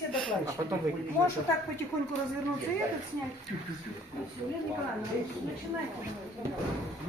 все А докладчики. потом выключить. Можешь так потихоньку развернуться и этот снять. Все, Лена Николаевна, начинайте.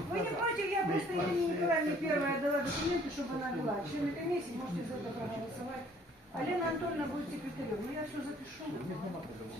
Вы не против, я просто Елене Николаевне первая дала документы, чтобы она была. Члены комиссии можете за это проголосовать. А Лена Анатольевна будет секретарем. Ну я все запишу.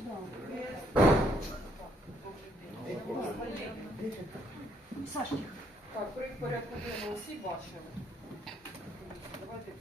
Да. Саш, тихо. Так, проект порядку денного всі бачили. Давайте.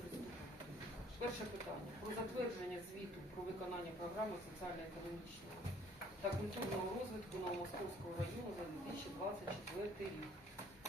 Перше питання. Про затвердження звіту про виконання програми соціально-економічного та культурного розвитку Новомосковського району за 2024 рік.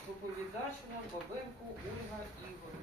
Доповідач нам Бабенко Ольга Ігорівна.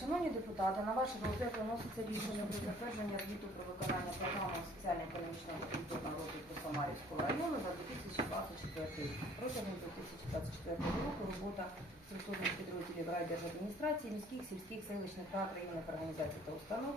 Шановні депутати, на ваш розгляд виноситься рішення про затвердження звіту про виконання програми соціально-економічного культурного розвитку Самарівського району за 2024 рік. Протягом 2024 року робота структурних підрозділів райдержадміністрації, міських, сільських, селищних рад, районних організацій та установ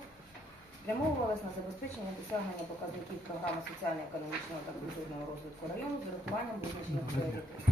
спрямовувалась на забезпечення досягнення показників програми соціально-економічного та культурного розвитку району з урахуванням визначених пріоритетів.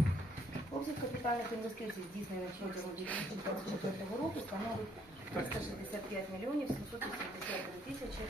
Обсяг капітальних інвестицій, здійснених протягом 2024 року, становить 365 мільйонів 783 тисячі.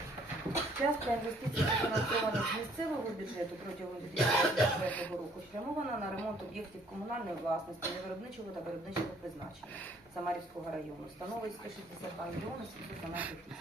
Частка інвестицій, фінансована з місцевого бюджету протягом 2024 року, спрямована на ремонт об'єктів комунальної власності, невиробничого та виробничого призначення Самарівського району, становить 162 мільйони 712 тисяч,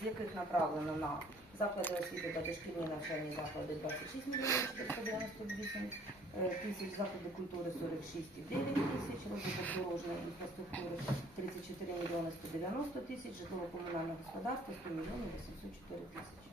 з яких направлено на заклади освіти та дошкільні навчальні заклади 26 мільйонів 498 е, тисяч, заклади культури 46,9 тисяч, розвиток дорожньої інфраструктури 34 мільйони 190 тисяч, житлово-комунальне господарство 100 мільйонів 804 тисячі.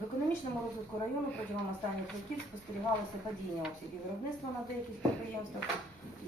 В економічному розвитку району протягом останніх років спостерігалося падіння обсягів виробництва на деяких підприємствах,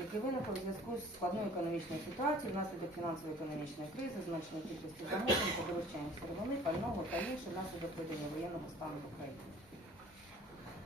які виникли в зв'язку з складною економічною ситуацією внаслідок фінансово-економічної кризи, зменшення кількості замовлень, подорожчання сировини, пального та інше внаслідок ведення воєнного стану в Україні.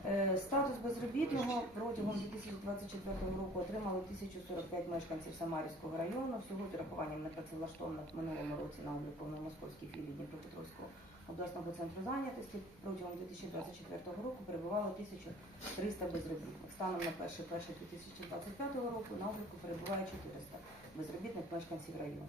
Е, Статус безробітного протягом 2024 року отримали 1045 мешканців Самарівського району. Всього з урахуванням непрацевлаштованих в минулому році на Новомосковській філії Дніпропетровського обласного центру зайнятості протягом 2024 року перебувало 1300 безробітних. Станом на 1.1.2025 року на обліку перебуває 400 безробітних мешканців району.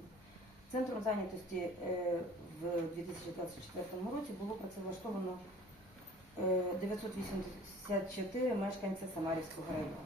Центром зайнятості е, в 2024 році було працевлаштовано 984 мешканця Самарівського району.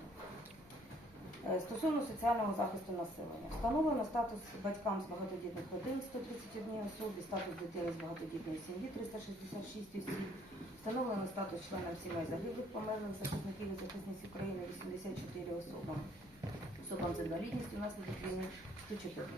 Е, Стосовно соціального захисту населення, встановлено статус батькам з багатодітних родин 131 особи, статус дитини з багатодітної сім'ї 366 осіб, встановлено статус членам сімей загиблих померлих захисників і захисниць України 84 особам, особам з інвалідністю внаслідок війни 114.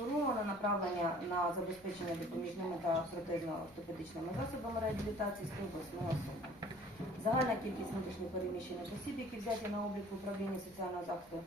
Сформовано направлення на забезпечення допоміжними та протезно-ортопедичними засобами реабілітації з 108 особам. Загальна кількість внутрішньо переміщених осіб, які взяті на облік в управлінні соціального захисту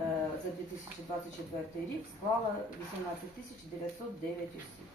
е, за 2024 рік, склала 18 тисяч 909 осіб.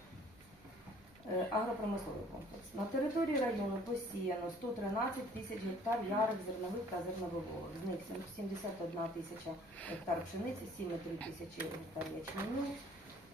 Е, Агропромисловий комплекс. На території району посіяно 113 тисяч гектар ярих зернових та зернового. З них 71 тисяча гектар пшениці, 7,3 тисячі гектар ячменю,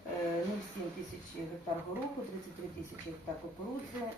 0,7 тисяч гектар гороху, 33 тисячі гектар кукурудзи,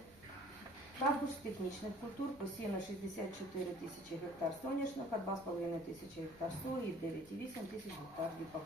також з технічних культур посіяно 64 тисячі гектар соняшника, 2,5 тисячі гектар сої, 9,8 тисяч гектар ріпаку.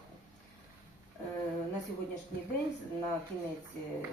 Е, На сьогоднішній день, на кінець е,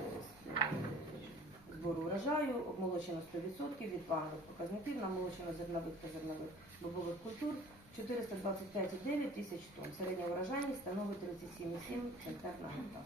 збору врожаю, обмолочено 100% від планових показників, намолочено зернових та зернових бобових культур 425,9 тисяч тонн. Середня врожайність становить 37,7 центнер на гектар.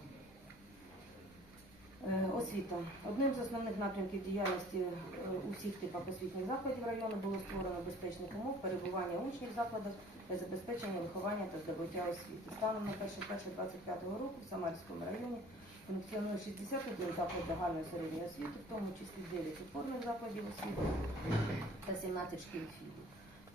Е, Освіта. Одним з основних напрямків діяльності е, у типах освітніх закладів району було створено безпечних умов перебування учнів закладах та забезпечення виховання та здобуття освіти. Станом на 1.1.25 року в Самарському районі функціонує 61 заклад загальної середньої освіти, в тому числі 9 опорних закладів освіти та 17 шкіл філій.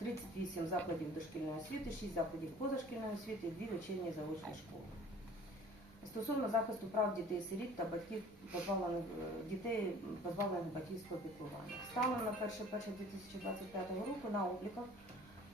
38 закладів дошкільної освіти, 6 закладів позашкільної освіти 2 вечірні заочні школи. Стосовно захисту прав дітей-сиріт та батьків позбавлених е, дітей позбавлених батьківського піклування. Станом на 1.1.2025 року на обліках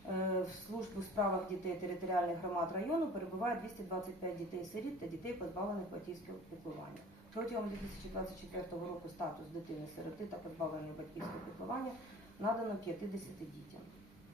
е, в службу у справах дітей територіальних громад району перебуває 225 дітей-сиріт та дітей позбавлених батьківського піклування. Протягом 2024 року статус дитини-сироти та позбавленої батьківського піклування надано 50 дітям.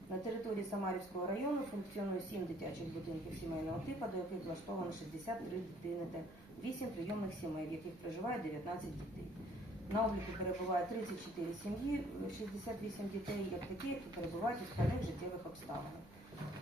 На території Самарівського району функціонує 7 дитячих будинків сімейного типу, до яких влаштовано 63 дитини та 8 прийомних сімей, в яких проживає 19 дітей. На обліку перебуває 34 сім'ї, 68 дітей, як такі, які перебувають у складних життєвих обставинах.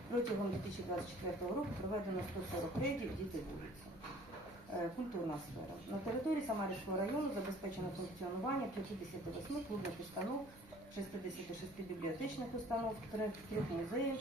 Протягом 2024 року проведено 140 рейдів діти вулиці. Е, Культурна сфера. На території Самарівського району забезпечено функціонування 58 клубних установ, 66 бібліотечних установ, 3 музеїв,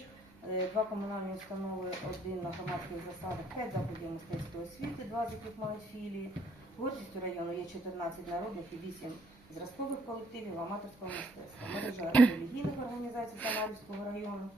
е, два комунальні установи, один на громадських засадах, 5 закладів мистецької освіти, два з яких мають філії. Гордістю району є 14 народних і 8 зразкових колективів аматорського мистецтва. Мережа релігійних організацій Самарівського району,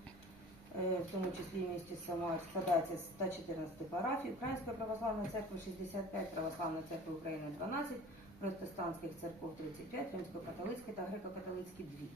е, в тому числі в місті Самар, складається з 114 парафій, Української православної церкви 65, Православної церкви України 12, протестантських церков 35, римсько-католицьких та греко-католицькі 2.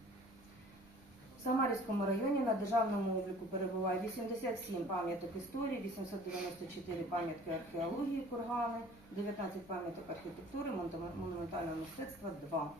В Самарівському районі на державному обліку перебуває 87 пам'яток історії, 894 пам'ятки археології кургани, 19 пам'яток архітектури, монументального мистецтва 2.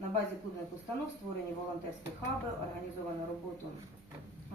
На базі клубних установ створені волонтерські хаби, організовано роботу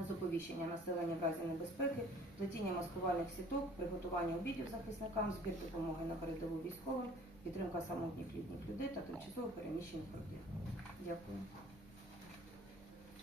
з оповіщення населення в разі небезпеки, плетіння маскувальних сіток, приготування обідів захисникам, збір допомоги на передову військовим, підтримка самотніх літніх людей та тимчасово переміщених родин. Дякую.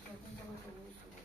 Так, ну, давайте голосувати.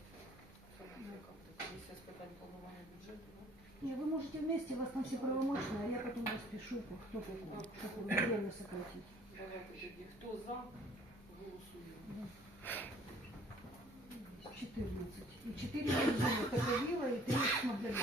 Саме яка буде комісія з питань планування бюджету. ну. Не, вы можете вместе, у вас там все правомочные, а я потом распишу, кто какой, чтобы время сократить. Давайте тоді. Хто за, голосуємо. 14. И 4 я Таговила и 3 Смоглянов.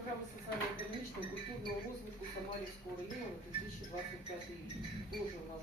Програми соціально-економічного культурного розвитку Самарівського району на 2025 рік. Дуже у нас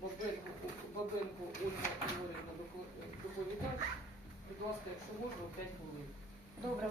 Бабенко, Бабенко Ольга Ігорівна доко- доповідач. Будь ласка, якщо можна, 5 хвилин. Добре.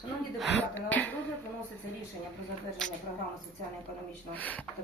Шановні депутати, на ваш розгляд виноситься рішення про затвердження програми соціально-економічного та